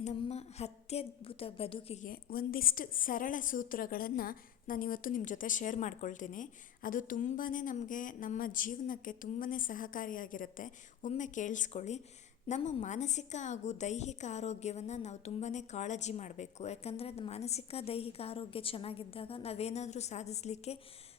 ನಮ್ಮ ಅತ್ಯದ್ಭುತ ಬದುಕಿಗೆ ಒಂದಿಷ್ಟು ಸರಳ ಸೂತ್ರಗಳನ್ನು ನಾನಿವತ್ತು ನಿಮ್ಮ ಜೊತೆ ಶೇರ್ ಮಾಡ್ಕೊಳ್ತೀನಿ. ಅದು ತುಂಬಾ ನಮಗೆ, ನಮ್ಮ ಜೀವನಕ್ಕೆ ತುಂಬಾ ಸಹಕಾರಿಯಾಗಿರುತ್ತೆ. ಒಮ್ಮೆ ಕೇಳಿಸ್ಕೊಳ್ಳಿ. ನಮ್ಮ ಮಾನಸಿಕ ಹಾಗೂ ದೈಹಿಕ ಆರೋಗ್ಯವನ್ನು ನಾವು ತುಂಬಾ ಕಾಳಜಿ ಮಾಡಬೇಕು. ಯಾಕಂದರೆ ಮಾನಸಿಕ, ದೈಹಿಕ ಆರೋಗ್ಯ ಚೆನ್ನಾಗಿದ್ದಾಗ ನಾವೇನಾದರೂ ಸಾಧಿಸಲಿಕ್ಕೆ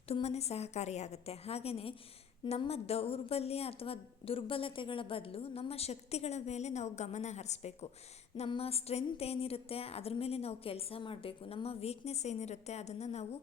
ತುಂಬಾ ಸಹಕಾರಿಯಾಗುತ್ತೆ. ಹಾಗೆಯೇ ನಮ್ಮ ದೌರ್ಬಲ್ಯ ಅಥವಾ ದುರ್ಬಲತೆಗಳ ಬದಲು ನಮ್ಮ ಶಕ್ತಿಗಳ ಮೇಲೆ ನಾವು ಗಮನ ಹರಿಸ್ಬೇಕು. ನಮ್ಮ ಸ್ಟ್ರೆಂತ್ ಏನಿರುತ್ತೆ, ಅದ್ರ ಮೇಲೆ ನಾವು ಕೆಲಸ ಮಾಡಬೇಕು. ನಮ್ಮ ವೀಕ್ನೆಸ್ ಏನಿರುತ್ತೆ, ಅದನ್ನು ನಾವು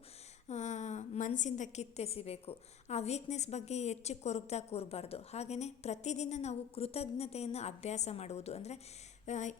ಮನಸ್ಸಿಂದ ಕಿತ್ತೆಸಿಬೇಕು. ಆ ವೀಕ್ನೆಸ್ ಬಗ್ಗೆ ಹೆಚ್ಚು ಕೊರಗ್ತಾ ಕೂರಬಾರ್ದು. ಹಾಗೆಯೇ ಪ್ರತಿದಿನ ನಾವು ಕೃತಜ್ಞತೆಯನ್ನು ಅಭ್ಯಾಸ ಮಾಡುವುದು. ಅಂದರೆ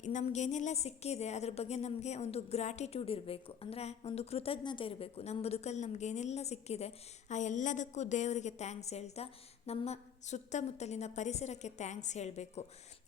ನಮಗೇನೆಲ್ಲ ಸಿಕ್ಕಿದೆ, ಅದ್ರ ಬಗ್ಗೆ ನಮಗೆ ಒಂದು ಗ್ರಾಟಿಟ್ಯೂಡ್ ಇರಬೇಕು. ಅಂದರೆ ಒಂದು ಕೃತಜ್ಞತೆ ಇರಬೇಕು. ನಮ್ಮ ಬದುಕಲ್ಲಿ ನಮಗೇನೆಲ್ಲ ಸಿಕ್ಕಿದೆ, ಆ ಎಲ್ಲದಕ್ಕೂ ದೇವರಿಗೆ ಥ್ಯಾಂಕ್ಸ್ ಹೇಳ್ತಾ, ನಮ್ಮ ಸುತ್ತಮುತ್ತಲಿನ ಪರಿಸರಕ್ಕೆ ಥ್ಯಾಂಕ್ಸ್ ಹೇಳಬೇಕು.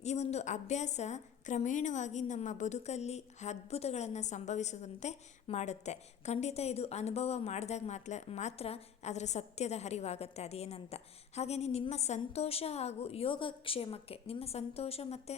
ಈ ಒಂದು ಅಭ್ಯಾಸ ಕ್ರಮೇಣವಾಗಿ ನಮ್ಮ ಬದುಕಲ್ಲಿ ಅದ್ಭುತಗಳನ್ನು ಸಂಭವಿಸುವಂತೆ ಮಾಡುತ್ತೆ. ಖಂಡಿತ ಇದು ಅನುಭವ ಮಾಡಿದಾಗ ಮಾತ್ರ ಮಾತ್ರ ಅದರ ಸತ್ಯದ ಅರಿವಾಗುತ್ತೆ ಅದೇನಂತ. ಹಾಗೆಯೇ ನಿಮ್ಮ ಸಂತೋಷ ಹಾಗೂ ಯೋಗಕ್ಷೇಮಕ್ಕೆ, ನಿಮ್ಮ ಸಂತೋಷ ಮತ್ತು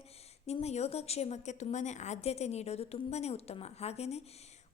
ನಿಮ್ಮ ಯೋಗಕ್ಷೇಮಕ್ಕೆ ತುಂಬಾ ಆದ್ಯತೆ ನೀಡೋದು ತುಂಬಾ ಉತ್ತಮ. ಹಾಗೆಯೇ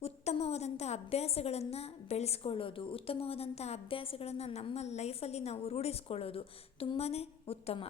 ಉತ್ತಮವಾದಂಥ ಅಭ್ಯಾಸಗಳನ್ನು ಬೆಳೆಸ್ಕೊಳ್ಳೋದು ಉತ್ತಮವಾದಂಥ ಅಭ್ಯಾಸಗಳನ್ನು ನಮ್ಮ ಲೈಫಲ್ಲಿ ನಾವು ರೂಢಿಸ್ಕೊಳ್ಳೋದು ತುಂಬಾ ಉತ್ತಮ.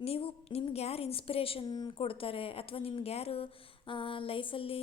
ನೀವು ನಿಮ್ಗೆ ಯಾರು ಇನ್ಸ್ಪಿರೇಷನ್ ಕೊಡ್ತಾರೆ ಅಥವಾ ನಿಮ್ಗೆ ಯಾರು ಲೈಫಲ್ಲಿ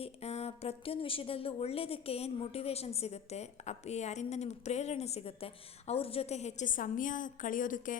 ಪ್ರತಿಯೊಂದು ವಿಷಯದಲ್ಲೂ ಒಳ್ಳೆಯದಕ್ಕೆ ಏನು ಮೋಟಿವೇಶನ್ ಸಿಗುತ್ತೆ, ಅಪ್, ಯಾರಿಂದ ನಿಮ್ಗೆ ಪ್ರೇರಣೆ ಸಿಗುತ್ತೆ, ಅವ್ರ ಜೊತೆ ಹೆಚ್ಚು ಸಮಯ ಕಳೆಯೋದಕ್ಕೆ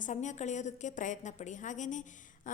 ಸಮಯ ಕಳೆಯೋದಕ್ಕೆ ಪ್ರಯತ್ನ ಪಡಿ. ಹಾಗೆಯೇ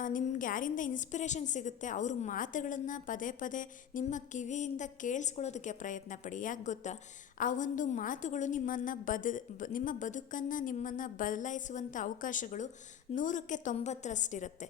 ನಿಮ್ಗೆ ಯಾರಿಂದ ಇನ್ಸ್ಪಿರೇಷನ್ ಸಿಗುತ್ತೆ ಅವ್ರ ಮಾತುಗಳನ್ನು ಪದೇ ಪದೇ ನಿಮ್ಮ ಕಿವಿಯಿಂದ ಕೇಳಿಸ್ಕೊಳ್ಳೋದಕ್ಕೆ ಪ್ರಯತ್ನ ಪಡಿ. ಯಾಕೆ ಗೊತ್ತಾ? ಆ ಒಂದು ಮಾತುಗಳು ನಿಮ್ಮನ್ನು ಬದ ನಿಮ್ಮ ಬದುಕನ್ನು ನಿಮ್ಮನ್ನು ಬದಲಾಯಿಸುವಂಥ ಅವಕಾಶಗಳು ನೂರಕ್ಕೆ ತೊಂಬತ್ತರಷ್ಟಿರುತ್ತೆ.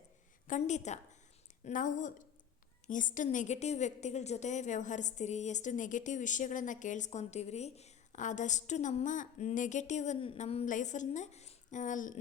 ಖಂಡಿತ. ನಾವು ಎಷ್ಟು ನೆಗೆಟಿವ್ ವ್ಯಕ್ತಿಗಳ ಜೊತೆ ವ್ಯವಹರಿಸ್ತೀರಿ, ಎಷ್ಟು ನೆಗೆಟಿವ್ ವಿಷಯಗಳನ್ನು ಕೇಳಿಸ್ಕೊತೀವ್ರಿ, ಆದಷ್ಟು ನಮ್ಮ ನೆಗೆಟಿವ್ ನಮ್ಮ ಲೈಫನ್ನು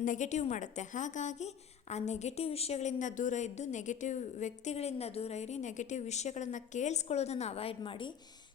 ನೆಗೆಟಿವ್ ಮಾಡುತ್ತೆ. ಹಾಗಾಗಿ ಆ ನೆಗೆಟಿವ್ ವಿಷಯಗಳಿಂದ ದೂರ ಇದ್ದು ನೆಗೆಟಿವ್ ವ್ಯಕ್ತಿಗಳಿಂದ ದೂರ ಇರಿ ನೆಗೆಟಿವ್ ವಿಷಯಗಳನ್ನು ಕೇಳಿಸ್ಕೊಳ್ಳೋದನ್ನು ಅವಾಯ್ಡ್ ಮಾಡಿ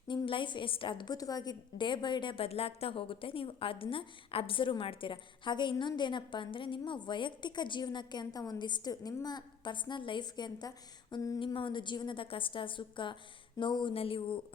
ನಿಮ್ಮ ಲೈಫ್ ಎಷ್ಟು ಅದ್ಭುತವಾಗಿ ಡೇ ಬೈ ಡೇ ಬದಲಾಗ್ತಾ ಹೋಗುತ್ತೆ, ನೀವು ಅದನ್ನು ಅಬ್ಸರ್ವ್ ಮಾಡ್ತೀರಾ. ಹಾಗೆ ಇನ್ನೊಂದು ಏನಪ್ಪ ಅಂದರೆ ನಿಮ್ಮ ವೈಯಕ್ತಿಕ ಜೀವನಕ್ಕೆ ಅಂತ ಒಂದಿಷ್ಟು, ನಿಮ್ಮ ಪರ್ಸ್ನಲ್ ಲೈಫ್ಗೆ ಅಂತ ಒಂದು, ನಿಮ್ಮ ಒಂದು ಜೀವನದ ಕಷ್ಟ, ಸುಖ ನೋವು, ನಲಿವು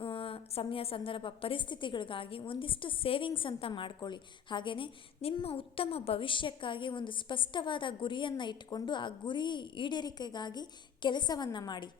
ಸಮಯ, ಸಂದರ್ಭ, ಪರಿಸ್ಥಿತಿಗಳಿಗಾಗಿ ಒಂದಿಷ್ಟು ಸೇವಿಂಗ್ಸ್ ಅಂತ ಮಾಡ್ಕೊಳ್ಳಿ. ಹಾಗೆಯೇ ನಿಮ್ಮ ಉತ್ತಮ ಭವಿಷ್ಯಕ್ಕಾಗಿ ಒಂದು ಸ್ಪಷ್ಟವಾದ ಗುರಿಯನ್ನು ಇಟ್ಕೊಂಡು ಆ ಗುರಿ ಈಡೇರಿಕೆಗಾಗಿ ಕೆಲಸವನ್ನು ಮಾಡಿ.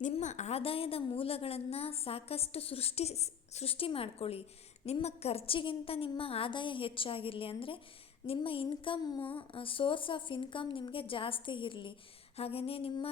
ನಿಮ್ಮ ಆದಾಯದ ಮೂಲಗಳನ್ನು ಸಾಕಷ್ಟು ಸೃಷ್ಟಿ ಸೃಷ್ಟಿ ಮಾಡ್ಕೊಳ್ಳಿ. ನಿಮ್ಮ ಖರ್ಚಿಗಿಂತ ನಿಮ್ಮ ಆದಾಯ ಹೆಚ್ಚಾಗಿರಲಿ ಅಂದರೆ ನಿಮ್ಮ ಇನ್ಕಮ್ಮು ಸೋರ್ಸ್ ಆಫ್ ಇನ್ಕಮ್ ನಿಮಗೆ ಜಾಸ್ತಿ ಇರಲಿ. ಹಾಗೆಯೇ ನಿಮ್ಮ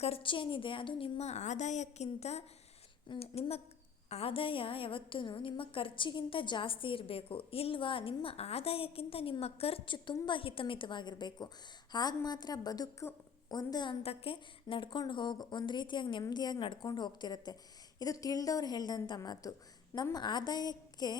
ಖರ್ಚೇನಿದೆ, ಅದು ನಿಮ್ಮ ಆದಾಯಕ್ಕಿಂತ ನಿಮ್ಮ ಆದಾಯ ಯಾವತ್ತೂ ನಿಮ್ಮ ಖರ್ಚಿಗಿಂತ ಜಾಸ್ತಿ ಇರಬೇಕು. ಇಲ್ವಾ? ನಿಮ್ಮ ಆದಾಯಕ್ಕಿಂತ ನಿಮ್ಮ ಖರ್ಚು ತುಂಬ ಹಿತಮಿತವಾಗಿರಬೇಕು. ಹಾಗೆ ಮಾತ್ರ ಬದುಕು ಒಂದು ಹಂತಕ್ಕೆ ನಡ್ಕೊಂಡು ಹೋಗಿ, ಒಂದು ರೀತಿಯಾಗಿ ನೆಮ್ಮದಿಯಾಗಿ ನಡ್ಕೊಂಡು ಹೋಗ್ತಿರುತ್ತೆ. ಇದು ತಿಳಿದವ್ರು ಹೇಳಿದಂಥ ಮಾತು. ನಮ್ಮ ಆದಾಯಕ್ಕೆ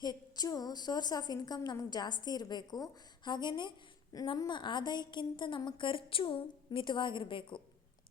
ಹೆಚ್ಚು ಸೋರ್ಸ್ ಆಫ್ ಇನ್ಕಮ್ ನಮಗೆ ಜಾಸ್ತಿ ಇರಬೇಕು. ಹಾಗೆಯೇ ನಮ್ಮ ಆದಾಯಕ್ಕಿಂತ ನಮ್ಮ ಖರ್ಚು ಮಿತವಾಗಿರಬೇಕು.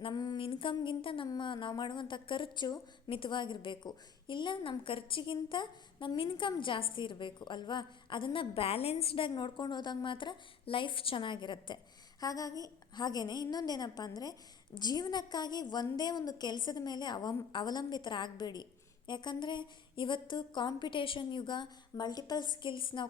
ನಮ್ಮ ಇನ್ಕಮ್ಗಿಂತ ನಮ್ಮ, ನಾವು ಮಾಡುವಂಥ ಖರ್ಚು ಮಿತವಾಗಿರಬೇಕು. ಇಲ್ಲ ನಮ್ಮ ಖರ್ಚಿಗಿಂತ ನಮ್ಮ ಇನ್ಕಮ್ ಜಾಸ್ತಿ ಇರಬೇಕು, ಅಲ್ವಾ? ಅದನ್ನು ಬ್ಯಾಲೆನ್ಸ್ಡಾಗಿ ನೋಡ್ಕೊಂಡು ಹೋದಾಗ ಮಾತ್ರ ಲೈಫ್ ಚೆನ್ನಾಗಿರುತ್ತೆ. ಹಾಗಾಗಿ ಹಾಗೆಯೇ ಇನ್ನೊಂದೇನಪ್ಪ ಅಂದರೆ, ಜೀವನಕ್ಕಾಗಿ ಒಂದೇ ಒಂದು ಕೆಲಸದ ಮೇಲೆ ಅವಂ, ಅವಲಂಬಿತರಾಗಬೇಡಿ. ಯಾಕಂದರೆ ಇವತ್ತು ಕಾಂಪಿಟೇಷನ್ ಯುಗ ಮಲ್ಟಿಪಲ್ ಸ್ಕಿಲ್ಸ್ ನಾವು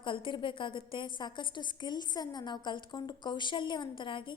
ಕಲ್ತಿರಬೇಕಾಗುತ್ತೆ. ಸಾಕಷ್ಟು ಸ್ಕಿಲ್ಸನ್ನು ನಾವು ಕಲ್ತ್ಕೊಂಡು ಕೌಶಲ್ಯವಂತರಾಗಿ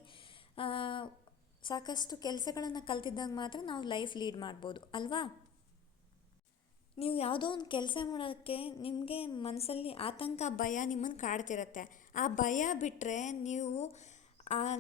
ಸಾಕಷ್ಟು ಕೆಲಸಗಳನ್ನು ಕಲ್ತಿದ್ದಂಗೆ ಮಾತ್ರ ನಾವು ಲೈಫ್ ಲೀಡ್ ಮಾಡ್ಬೋದು. ಅಲ್ವಾ? ನೀವು ಯಾವುದೋ ಒಂದು ಕೆಲಸ ಮಾಡೋಕ್ಕೆ ನಿಮಗೆ ಮನಸ್ಸಲ್ಲಿ ಆತಂಕ, ಭಯ ನಿಮ್ಮನ್ನು ಕಾಡ್ತಿರತ್ತೆ. ಆ ಭಯ ಬಿಟ್ಟರೆ ನೀವು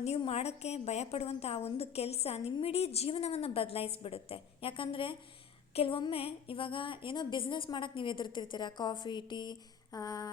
ನೀವು ಮಾಡೋಕ್ಕೆ ಭಯಪಡುವಂಥ ಆ ಒಂದು ಕೆಲಸ ನಿಮ್ಮಿಡೀ ಜೀವನವನ್ನು ಬದಲಾಯಿಸ್ಬಿಡುತ್ತೆ. ಯಾಕಂದರೆ ಕೆಲವೊಮ್ಮೆ ಇವಾಗ ಏನೋ ಬಿಸ್ನೆಸ್ ಮಾಡೋಕ್ಕೆ ನೀವು ಹೆದರ್ತಿರ್ತೀರ. ಕಾಫಿ ಟೀ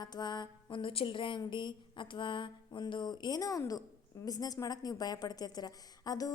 ಅಥವಾ ಒಂದು ಚಿಲ್ಲರೆ ಅಂಗಡಿ ಅಥವಾ ಒಂದು ಏನೋ ಒಂದು ಬಿಸ್ನೆಸ್ ಮಾಡೋಕ್ಕೆ ನೀವು ಭಯಪಡ್ತಿರ್ತೀರ. ಅದು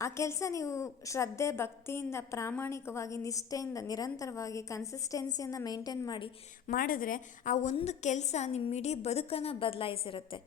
ಆ ಕೆಲಸ ನೀವು ಶ್ರದ್ಧೆ, ಭಕ್ತಿಯಿಂದ, ಪ್ರಾಮಾಣಿಕವಾಗಿ, ನಿಷ್ಠೆಯಿಂದ, ನಿರಂತರವಾಗಿ ಕನ್ಸಿಸ್ಟೆನ್ಸಿಯನ್ನು ಮೇಂಟೈನ್ ಮಾಡಿ, ಮಾಡಿದ್ರೆ ಆ ಒಂದು ಕೆಲಸ ನಿಮ್ಮ ಇಡೀ ಬದುಕನ್ನು ಬದಲಾಯಿಸಿರುತ್ತೆ.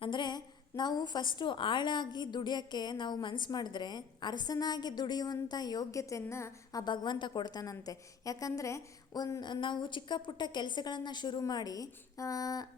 ಅಂದರೆ ನಾವು ಫಸ್ಟು ಆಳಾಗಿ ದುಡಿಯೋಕ್ಕೆ ನಾವು ಮನಸ್ಸು ಮಾಡಿದ್ರೆ ಅರಸನಾಗಿ ದುಡಿಯುವಂಥ ಯೋಗ್ಯತೆಯನ್ನು ಆ ಭಗವಂತ ಕೊಡ್ತಾನಂತೆ. ಯಾಕಂದರೆ ಒಂದು ನಾವು ಚಿಕ್ಕ ಪುಟ್ಟ ಕೆಲಸಗಳನ್ನು ಶುರು ಮಾಡಿ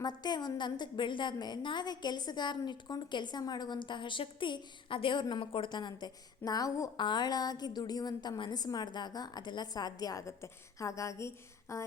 ಮತ್ತೆ ಒಂದು ಹಂತಕ್ಕೆ ಬೆಳೆದಾದ್ಮೇಲೆ ನಾವೇ ಕೆಲಸಗಾರನ ಇಟ್ಕೊಂಡು ಕೆಲಸ ಮಾಡುವಂತಹ ಶಕ್ತಿ ಆ ದೇವ್ರು ನಮಗೆ ಕೊಡ್ತಾನಂತೆ. ನಾವು ಆಳಾಗಿ ದುಡಿಯುವಂಥ ಮನಸ್ಸು ಮಾಡಿದಾಗ ಅದೆಲ್ಲ ಸಾಧ್ಯ ಆಗುತ್ತೆ. ಹಾಗಾಗಿ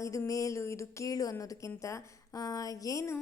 ಇದು ಮೇಲು, ಇದು ಕೀಳು ಅನ್ನೋದಕ್ಕಿಂತ ಏನು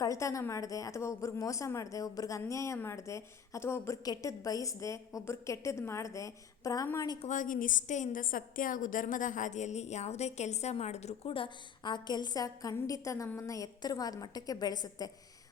ಕಳ್ಳತನ ಮಾಡಿದೆ, ಅಥವಾ ಒಬ್ರಿಗೆ ಮೋಸ ಮಾಡಿದೆ, ಒಬ್ರಿಗೆ ಅನ್ಯಾಯ ಮಾಡಿದೆ, ಅಥವಾ ಒಬ್ರಿಗೆ ಕೆಟ್ಟದ್ದು ಬಯಸಿದೆ ಒಬ್ರಿಗೆ ಕೆಟ್ಟದ್ದು ಮಾಡಿದೆ, ಪ್ರಾಮಾಣಿಕವಾಗಿ ನಿಷ್ಠೆಯಿಂದ ಸತ್ಯ ಹಾಗೂ ಧರ್ಮದ ಹಾದಿಯಲ್ಲಿ ಯಾವುದೇ ಕೆಲಸ ಮಾಡಿದ್ರೂ ಕೂಡ ಆ ಕೆಲಸ ಖಂಡಿತ ನಮ್ಮನ್ನು ಎತ್ತರವಾದ ಮಟ್ಟಕ್ಕೆ ಬೆಳೆಸುತ್ತೆ.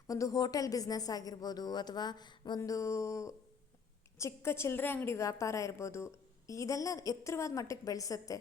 ಒಂದು ಹೋಟೆಲ್ ಬಿಸ್ನೆಸ್ ಆಗಿರ್ಬೋದು, ಅಥವಾ ಒಂದು ಚಿಕ್ಕ ಚಿಲ್ಲರೆ ಅಂಗಡಿ ವ್ಯಾಪಾರ ಇರ್ಬೋದು, ಇದೆಲ್ಲ ಎತ್ತರವಾದ ಮಟ್ಟಕ್ಕೆ ಬೆಳೆಸುತ್ತೆ.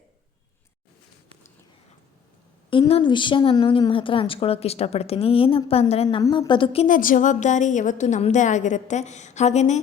ಇನ್ನೊಂದು ವಿಷಯ ನಾನು ನಿಮ್ಮ ಹತ್ರ ಹಂಚ್ಕೊಳ್ಳೋಕೆ ಇಷ್ಟಪಡ್ತೀನಿ. ಏನಪ್ಪ ಅಂದರೆ ನಮ್ಮ ಬದುಕಿನ ಜವಾಬ್ದಾರಿ ಯಾವತ್ತೂ ನಮ್ಮದೇ ಆಗಿರುತ್ತೆ. ಹಾಗೆಯೇ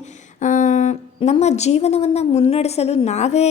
ನಮ್ಮ ಜೀವನವನ್ನು ಮುನ್ನಡೆಸಲು ನಾವೇ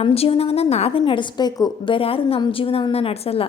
ನಮ್ಮ ಜೀವನವನ್ನು ನಾವೇ ನಡೆಸಬೇಕು. ಬೇರೆ ಯಾರು ನಮ್ಮ ಜೀವನವನ್ನು ನಡೆಸಲ್ಲ.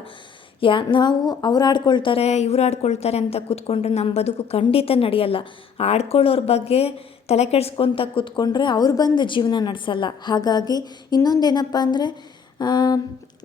ಯಾ, ನಾವು ಅವ್ರು ಆಡ್ಕೊಳ್ತಾರೆ ಇವ್ರು ಆಡ್ಕೊಳ್ತಾರೆ ಅಂತ ಕೂತ್ಕೊಂಡ್ರೆ ನಮ್ಮ ಬದುಕು ಖಂಡಿತ ನಡೆಯಲ್ಲ. ಆಡ್ಕೊಳ್ಳೋರ ಬಗ್ಗೆ ತಲೆ ಕೆಡ್ಸ್ಕೊತ ಕೂತ್ಕೊಂಡ್ರೆ ಅವ್ರು ಬಂದು ಜೀವನ ನಡೆಸಲ್ಲ. ಹಾಗಾಗಿ ಇನ್ನೊಂದೇನಪ್ಪ ಅಂದರೆ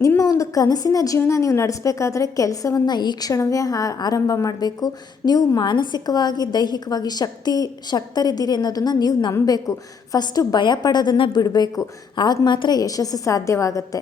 ನಿಮ್ಮ ಒಂದು ಕನಸಿನ ಜೀವನ ನೀವು ನಡೆಸಬೇಕಾದ್ರೆ ಕೆಲಸವನ್ನು ಈ ಕ್ಷಣವೇ ಆರಂಭ ಮಾಡಬೇಕು. ನೀವು ಮಾನಸಿಕವಾಗಿ, ದೈಹಿಕವಾಗಿ ಶಕ್ತಿ, ಶಕ್ತರಿದ್ದೀರಿ ಅನ್ನೋದನ್ನು ನೀವು ನಂಬಬೇಕು. ಫಸ್ಟು ಭಯ ಪಡೋದನ್ನು ಬಿಡಬೇಕು. ಆಗ ಮಾತ್ರ ಯಶಸ್ಸು ಸಾಧ್ಯವಾಗುತ್ತೆ.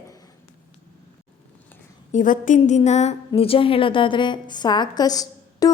ಇವತ್ತಿನ ದಿನ ನಿಜ ಹೇಳೋದಾದರೆ ಸಾಕಷ್ಟು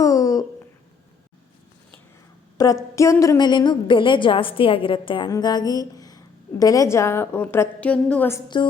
ಪ್ರತಿಯೊಂದ್ರ ಮೇಲೇನು ಬೆಲೆ ಜಾಸ್ತಿ ಆಗಿರುತ್ತೆ. ಹಂಗಾಗಿ ಬೆಲೆ ಜಾ, ಪ್ರತಿಯೊಂದು ವಸ್ತು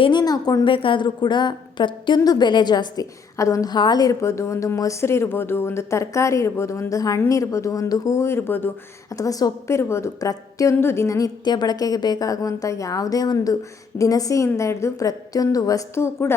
ಏನೇ ನಾವು ಕೊಂಡಬೇಕಾದ್ರೂ ಕೂಡ ಪ್ರತಿಯೊಂದು ಬೆಲೆ ಜಾಸ್ತಿ. ಅದೊಂದು ಹಾಲು ಇರ್ಬೋದು ಒಂದು ಮೊಸರು ಇರ್ಬೋದು ಒಂದು ತರಕಾರಿ ಇರ್ಬೋದು, ಒಂದು ಹಣ್ಣು ಇರ್ಬೋದು ಒಂದು ಹೂವು ಇರ್ಬೋದು, ಅಥವಾ ಸೊಪ್ಪಿರ್ಬೋದು. ಪ್ರತಿಯೊಂದು ದಿನನಿತ್ಯ ಬಳಕೆಗೆ ಬೇಕಾಗುವಂಥ ಯಾವುದೇ ಒಂದು ದಿನಸಿಯಿಂದ ಹಿಡಿದು ಪ್ರತಿಯೊಂದು ವಸ್ತುವು ಕೂಡ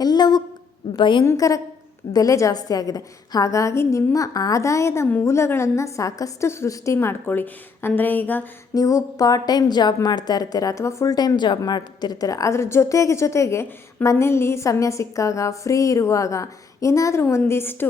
ಎಲ್ಲವೂ ಭಯಂಕರ ಬೆಲೆ ಜಾಸ್ತಿ ಆಗಿದೆ. ಹಾಗಾಗಿ ನಿಮ್ಮ ಆದಾಯದ ಮೂಲಗಳನ್ನು ಸಾಕಷ್ಟು ಸೃಷ್ಟಿ ಮಾಡ್ಕೊಳ್ಳಿ. ಅಂದರೆ ಈಗ ನೀವು ಪಾರ್ಟ್ ಟೈಮ್ ಜಾಬ್ ಮಾಡ್ತಾ ಇರ್ತೀರ ಅಥವಾ ಫುಲ್ ಟೈಮ್ ಜಾಬ್ ಮಾಡ್ತಿರ್ತೀರ, ಅದ್ರ ಜೊತೆಗೆ ಜೊತೆಗೆ ಮನೆಯಲ್ಲಿ ಸಮಯ ಸಿಕ್ಕಾಗ ಫ್ರೀ ಇರುವಾಗ ಏನಾದರೂ ಒಂದಿಷ್ಟು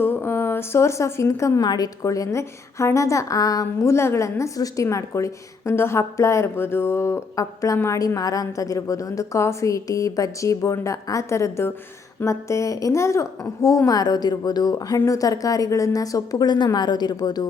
ಸೋರ್ಸ್ ಆಫ್ ಇನ್ಕಮ್ ಮಾಡಿಟ್ಕೊಳ್ಳಿ. ಅಂದರೆ ಹಣದ ಆ ಮೂಲಗಳನ್ನು ಸೃಷ್ಟಿ ಮಾಡ್ಕೊಳ್ಳಿ. ಒಂದು ಹಪ್ಪಳ ಇರ್ಬೋದು ಹಪ್ಪಳ ಮಾಡಿ ಮಾರೋ ಅಂಥದ್ದಿರ್ಬೋದು ಒಂದು ಕಾಫಿ ಟೀ ಬಜ್ಜಿ ಬೋಂಡ ಆ ಥರದ್ದು ಮತ್ತು ಏನಾದರೂ ಹೂವು ಮಾರೋದಿರ್ಬೋದು, ಹಣ್ಣು ತರಕಾರಿಗಳನ್ನು, ಸೊಪ್ಪುಗಳನ್ನು ಮಾರೋದಿರ್ಬೋದು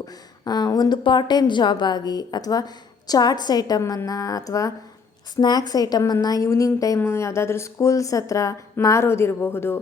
ಒಂದು ಪಾರ್ಟ್ ಟೈಮ್ ಜಾಬ್ ಆಗಿ ಅಥವಾ ಚಾಟ್ಸ್ ಐಟಮನ್ನು ಅಥವಾ ಸ್ನ್ಯಾಕ್ಸ್ ಐಟಮನ್ನು ಈವ್ನಿಂಗ್ ಟೈಮು ಯಾವುದಾದ್ರೂ ಸ್ಕೂಲ್ಸ್ ಹತ್ರ ಮಾರೋದಿರಬಹುದು.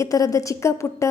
ಈ ಥರದ ಚಿಕ್ಕ ಪುಟ್ಟ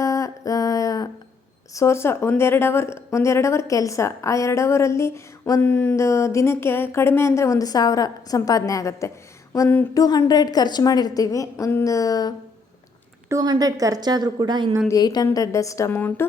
ಸೋರ್ಸ ಒಂದೆರಡು ಅವರ್ ಒಂದೆರಡು ಅವರ್ ಕೆಲಸ, ಆ ಎರಡು ಅವರಲ್ಲಿ ಒಂದು ದಿನಕ್ಕೆ ಕಡಿಮೆ ಅಂದರೆ ಒಂದು ಸಾವಿರ ಸಂಪಾದನೆ ಆಗುತ್ತೆ. ಒಂದು ಟೂ ಹಂಡ್ರೆಡ್ ಖರ್ಚು ಮಾಡಿರ್ತೀವಿ, ಒಂದು ಟೂ ಹಂಡ್ರೆಡ್ ಖರ್ಚಾದರೂ ಕೂಡ ಇನ್ನೊಂದು ಏಯ್ಟ್ ಹಂಡ್ರೆಡಷ್ಟು ಅಮೌಂಟು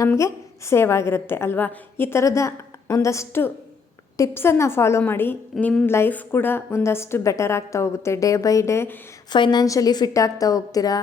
ನಮಗೆ ಸೇವ್ ಆಗಿರುತ್ತೆ, ಅಲ್ವಾ? ಈ ಥರದ ಒಂದಷ್ಟು ಟಿಪ್ಸನ್ನು ಫಾಲೋ ಮಾಡಿ ನಿಮ್ಮ ಲೈಫ್ ಕೂಡ ಒಂದಷ್ಟು ಬೆಟರ್ ಆಗ್ತಾ ಹೋಗುತ್ತೆ. Day by day financially fit ಆಗ್ತಾ ಹೋಗ್ತೀರಾ?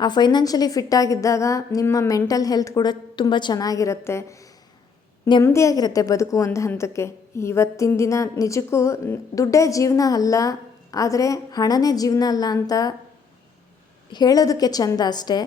ಆ ಫೈನಾನ್ಷಿಯಲಿ ಫಿಟ್ ಆಗಿದ್ದಾಗ ನಿಮ್ಮ ಮೆಂಟಲ್ ಹೆಲ್ತ್ ಕೂಡ ತುಂಬ ಚೆನ್ನಾಗಿರುತ್ತೆ. ನೆಮ್ಮದಿಯಾಗಿರುತ್ತೆ ಬದುಕು ಒಂದು ಹಂತಕ್ಕೆ. ಇವತ್ತಿನ ದಿನ ನಿಜಕ್ಕೂ ದುಡ್ಡೇ ಜೀವನ ಅಲ್ಲ, ಆದರೆ ಹಣನೇ ಜೀವನ ಅಲ್ಲ ಅಂತ ಹೇಳೋದಕ್ಕೆ ಚಂದ ಅಷ್ಟೇ.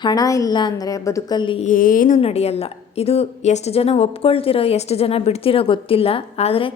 ಹಣ ಇಲ್ಲ ಅಂದರೆ ಬದುಕಲ್ಲಿ ಏನೂ ನಡೆಯಲ್ಲ. ಇದು ಎಷ್ಟು ಜನ ಒಪ್ಕೊಳ್ತಿರೋ, ಎಷ್ಟು ಜನ ಬಿಡ್ತಿರೋ ಗೊತ್ತಿಲ್ಲ. ಆದರೆ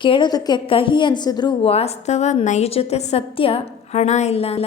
ಕೇಳೋದಕ್ಕೆ ಕಹಿ ಅನಿಸಿದ್ರು ವಾಸ್ತವ ನೈಜತೆ ಸತ್ಯ. ಹಣ ಇಲ್ಲ ಅಲ್ಲ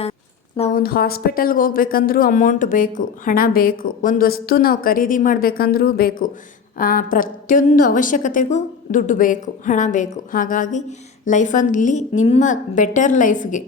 ನಾವೊಂದು ಹಾಸ್ಪಿಟಲ್ಗೆ ಹೋಗ್ಬೇಕಂದ್ರೂ ಅಮೌಂಟ್ ಬೇಕು, ಹಣ ಬೇಕು. ಒಂದು ವಸ್ತು ನಾವು ಖರೀದಿ ಮಾಡಬೇಕಂದ್ರೂ ಬೇಕು. ಪ್ರತಿಯೊಂದು ಅವಶ್ಯಕತೆಗೂ ದುಡ್ಡು ಬೇಕು, ಹಣ ಬೇಕು. ಹಾಗಾಗಿ ಲೈಫಲ್ಲಿ ನಿಮ್ಮ ಬೆಟರ್ ಲೈಫ್ಗೆ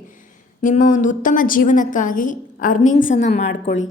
ನಿಮ್ಮ ಒಂದು ಉತ್ತಮ ಜೀವನಕ್ಕಾಗಿ ಅರ್ನಿಂಗ್ಸನ್ನು ಮಾಡ್ಕೊಳ್ಳಿ.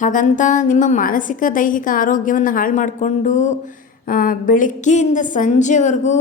ಹಾಗಂತ ನಿಮ್ಮ ಮಾನಸಿಕ, ದೈಹಿಕ ಆರೋಗ್ಯವನ್ನು ಹಾಳು ಮಾಡಿಕೊಂಡು ಬೆಳಗ್ಗೆಯಿಂದ ಸಂಜೆವರೆಗೂ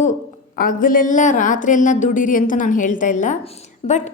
ಹಗಲೆಲ್ಲ, ರಾತ್ರಿಯೆಲ್ಲ ದುಡೀರಿ ಅಂತ ನಾನು ಹೇಳ್ತಾ ಇಲ್ಲ. ಬಟ್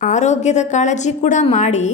ಆರೋಗ್ಯದ ಕಾಳಜಿ ಕೂಡ ಮಾಡಿ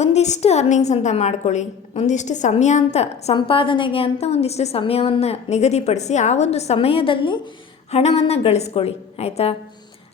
ಒಂದಿಷ್ಟು ಅರ್ನಿಂಗ್ಸ್ ಅಂತ ಮಾಡ್ಕೊಳ್ಳಿ. ಒಂದಿಷ್ಟು ಸಮಯ ಅಂತ, ಸಂಪಾದನೆಗೆ ಅಂತ ಒಂದಿಷ್ಟು ಸಮಯವನ್ನು ನಿಗದಿಪಡಿಸಿ ಆ ಒಂದು ಸಮಯದಲ್ಲಿ ಹಣವನ್ನು ಗಳಿಸ್ಕೊಳ್ಳಿ. ಆಯಿತಾ?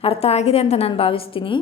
ಅರ್ಥ ಆಗಿದೆ ಅಂತ ನಾನು ಭಾವಿಸ್ತೀನಿ.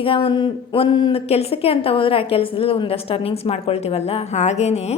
ಈಗ ಒಂದು ಒಂದು ಕೆಲಸಕ್ಕೆ ಅಂತ ಹೋದರೆ ಆ ಕೆಲಸದಲ್ಲಿ ಒಂದಷ್ಟು ಅರ್ನಿಂಗ್ಸ್ ಮಾಡ್ಕೊಳ್ತೀವಲ್ಲ? ಹಾಗೆಯೇ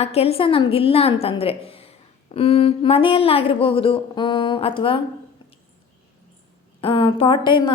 ಆ ಕೆಲಸ ನಮಗಿಲ್ಲ ಅಂತಂದರೆ ಮನೆಯಲ್ಲಾಗಿರಬಹುದು ಅಥವಾ ಪಾರ್ಟ್ ಟೈಮ್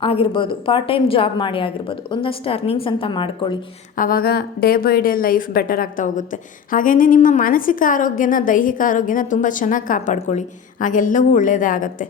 ಆಗಿರ್ಬೋದು ಪಾರ್ಟ್ ಟೈಮ್ ಜಾಬ್ ಮಾಡಿ ಆಗಿರ್ಬೋದು, ಒಂದಷ್ಟು ಅರ್ನಿಂಗ್ಸ್ ಅಂತ ಮಾಡ್ಕೊಳ್ಳಿ. ಆವಾಗ day by day life better ಆಗ್ತಾ ಹೋಗುತ್ತೆ. ಹಾಗೆಯೇ ನಿಮ್ಮ ಮಾನಸಿಕ ಆರೋಗ್ಯನ, ದೈಹಿಕ ಆರೋಗ್ಯನ ತುಂಬ ಚೆನ್ನಾಗಿ ಕಾಪಾಡ್ಕೊಳ್ಳಿ. ಹಾಗೆಲ್ಲವೂ ಒಳ್ಳೆಯದೇ ಆಗುತ್ತೆ.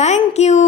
Thank you.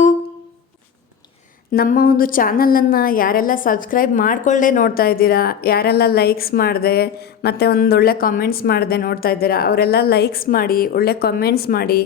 ನಮ್ಮ ಒಂದು ಚಾನಲನ್ನು ಯಾರೆಲ್ಲ ಸಬ್ಸ್ಕ್ರೈಬ್ ಮಾಡಿಕೊಳ್ಳದೆ ನೋಡ್ತಾ ಇದ್ದೀರಾ, ಯಾರೆಲ್ಲ ಲೈಕ್ಸ್ ಮಾಡಿದೆ, ಮತ್ತು ಒಂದೊಳ್ಳೆ ಕಾಮೆಂಟ್ಸ್ ಮಾಡದೆ ನೋಡ್ತಾ ಇದ್ದೀರಾ, ಅವರೆಲ್ಲ ಲೈಕ್ಸ್ ಮಾಡಿ, ಒಳ್ಳೆ ಕಾಮೆಂಟ್ಸ್ ಮಾಡಿ,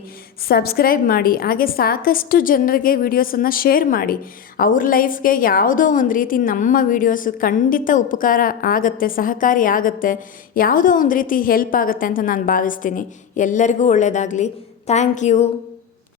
ಸಬ್ಸ್ಕ್ರೈಬ್ ಮಾಡಿ, ಹಾಗೆ ಸಾಕಷ್ಟು ಜನರಿಗೆ ವೀಡಿಯೋಸನ್ನು ಶೇರ್ ಮಾಡಿ. ಅವ್ರ ಲೈಫ್ಗೆ ಯಾವುದೋ ಒಂದು ರೀತಿ ನಮ್ಮ ವೀಡಿಯೋಸು ಖಂಡಿತ ಉಪಕಾರ ಆಗುತ್ತೆ, ಸಹಕಾರಿ ಆಗುತ್ತೆ, ಯಾವುದೋ ಒಂದು ರೀತಿ ಹೆಲ್ಪ್ ಆಗುತ್ತೆ ಅಂತ ನಾನು ಭಾವಿಸ್ತೀನಿ. ಎಲ್ಲರಿಗೂ ಒಳ್ಳೆಯದಾಗಲಿ ಥ್ಯಾಂಕ್ ಯು.